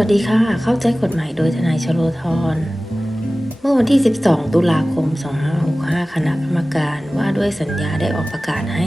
วัสดีค่ะ เข้าใจกฎหมายโดยทนายชโลธร เมื่อวันที่ 12 ตุลาคม 2565 คณะกรรมการว่าด้วยสัญญาได้ออกประกาศให้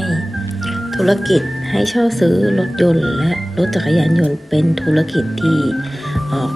ธุรกิจให้เช่าซื้อรถยนต์และรถจักรยานยนต์เป็นธุรกิจที่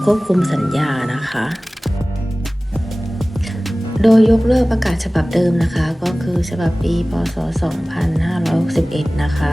ควบคุมสัญญานะคะ โดยยกเลิกประกาศฉบับเดิมนะคะ ก็คือฉบับปี พศ 2561 นะคะ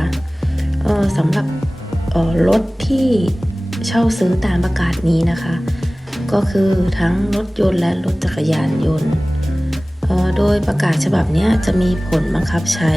สำหรับรถที่ เช่าซื้อตามประกาศนี้นะคะ ก็คือทั้งรถยนต์และรถจักรยานยนต์ โดยประกาศฉบับนี้จะมีผลบังคับใช้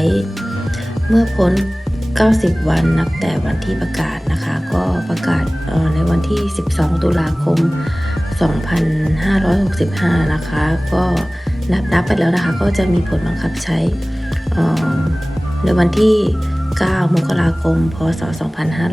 เมื่อพ้น 90 วันนับแต่วันที่ประกาศนะคะ ก็ประกาศในวันที่ 12 ตุลาคม 2565 นะคะ ก็นับนับไปแล้วนะคะ ก็จะมีผลบังคับใช้ ในวันที่ 9 มกราคม พศ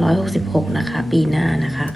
2566 นะคะ ปีหน้านะคะ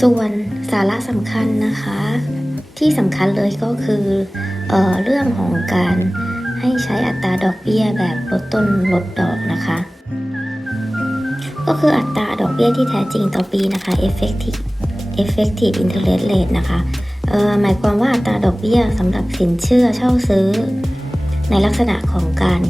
ส่วนสาระสำคัญนะคะ ที่สำคัญเลยก็คือเออเรื่องของการให้ใช้อัตราดอกเบี้ยแบบลดต้นลดดอกนะคะ ก็คืออัตราดอกเบี้ยที่แท้จริงต่อปีนะคะ effective effective interest rate นะคะหมายความว่าอัตราดอกเบี้ยสำหรับสินเชื่อเช่าซื้อ ในลักษณะของการ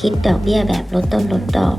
คิดดอกเบี้ยแบบลดต้นลดดอก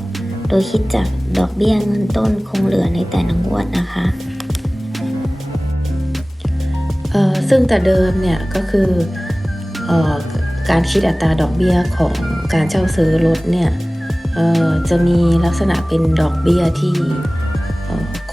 โดยคิดจากดอกเบี้ยเงินต้นคงเหลือในแต่ละงวดนะคะเอ่อซึ่งแต่เดิมเนี่ยก็คือเออการคิดอัตราดอกเบี้ยของการเช่าซื้อรถเนี่ยเอ่อจะมีลักษณะเป็นดอกเบี้ยที่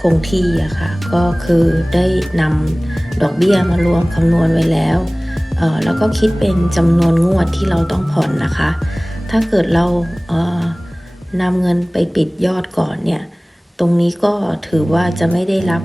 คงที่อะค่ะก็คือได้นำดอกเบี้ยมารวมคำนวณไว้แล้ว แล้วก็คิดเป็นจำนวนงวดที่เราต้องผ่อนนะคะ ถ้าเกิดเราเนำเงินไปปิดยอดก่อนเนี่ย ตรงนี้ก็ถือว่าจะไม่ได้รับ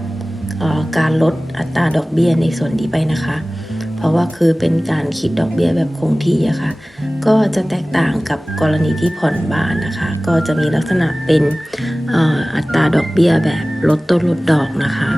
การลดอัตราดอกเบี้ยในส่วนนี้ไปนะคะ เพราะว่าคือเป็นการคิดดอกเบี้ยแบบคงที่อะค่ะ ก็จะแตกต่างกับกรณีที่ผ่อนบ้านนะคะ ก็จะมีลักษณะเป็นอัตราดอกเบี้ยแบบลดต้นลดดอกนะคะ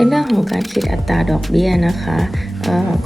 ในเรื่องของการคิดอัตราดอกเบี้ยนะคะ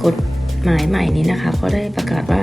กฎหมายใหม่นี้นะคะเขาได้ประกาศว่า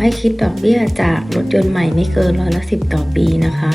ให้คิดดอกเบี้ยจากรถยนต์ใหม่ไม่เกินร้อยละสิบต่อปีนะคะ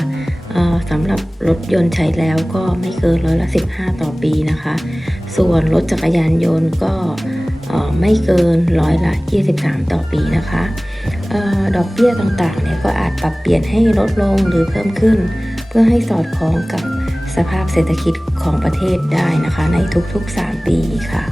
สำหรับรถยนต์ใช้แล้วก็ไม่เกินร้อยละ15ต่อปีนะคะ ส่วนรถจักรยานยนต์ก็ไม่เกินร้อยละ 23 ต่อปีนะคะออดอกเบี้ยต่างๆเนี่ยก็อาจปรับเปลี่ยนให้ลดลงหรือเพิ่มขึ้น เพื่อให้สอดคล้องกับ สภาพเศรษฐกิจของประเทศได้นะคะ ในทุกๆ 3 ปีค่ะ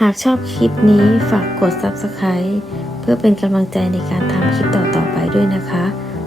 หากชอบคลิปนี้ฝากกด Subscribe เพื่อเป็นกำลังใจในการทำคลิปต่อๆไปด้วยนะคะ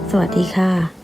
สวัสดีค่ะ